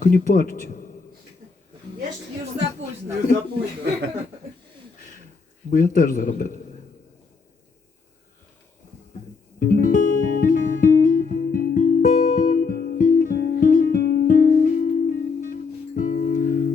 Tylko nie płaczcie. Wiesz, już za późno. Już za późno. Bo ja też zaraz będę.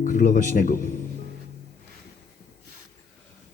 Królowa Śniegu.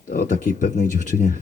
To o takiej pewnej dziewczynie.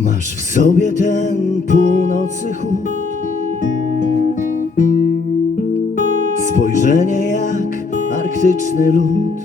Masz w sobie ten północy chłód. Spojrzenie jak arktyczny lód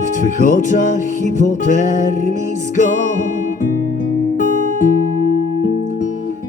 W twych oczach hipotermii zgon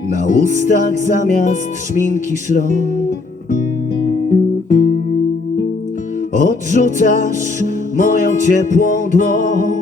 Na ustach zamiast szminki szron Odrzucasz moją ciepłą dłoń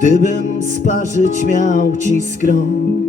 gdybym sparzyć miał ci skrom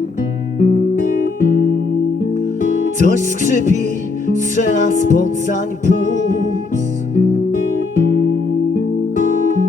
Coś skrzypi, strzela spod zań płuc.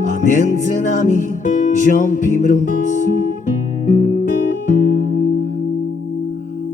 A między nami ziąpi mróz.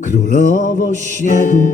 Królowo śniegu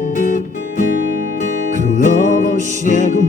Królowo śniegu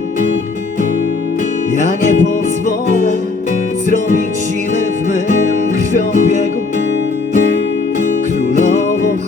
ja nie pozwolę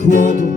chłodu,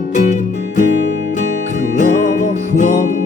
królowo chłodu.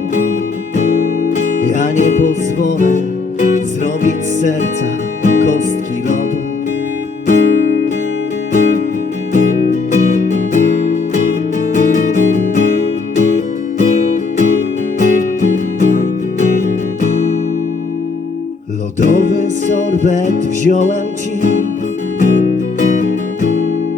Ja nie pozwolę zrobić serca kostki lodu. Lodowy sorbet wziąłem ci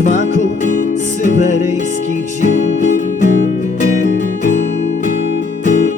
smaku syberyjskich zim.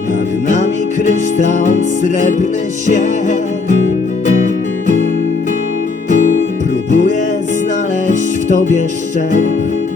Nad nami kryształ srebrny się. Próbuję znaleźć w tobie szczęk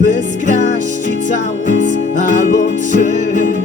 By skraść ci całus albo trzy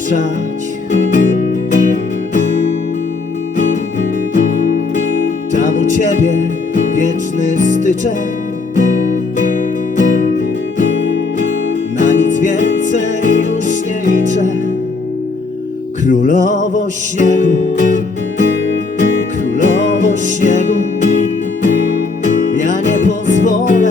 szać. Tam u ciebie wieczny styczeń Na nic więcej już nie liczę Królowo śniegu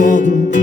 Królowo chłodu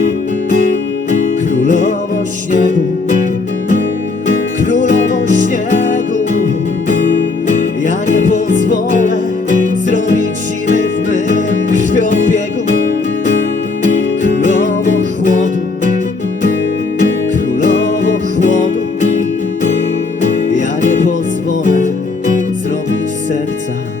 serca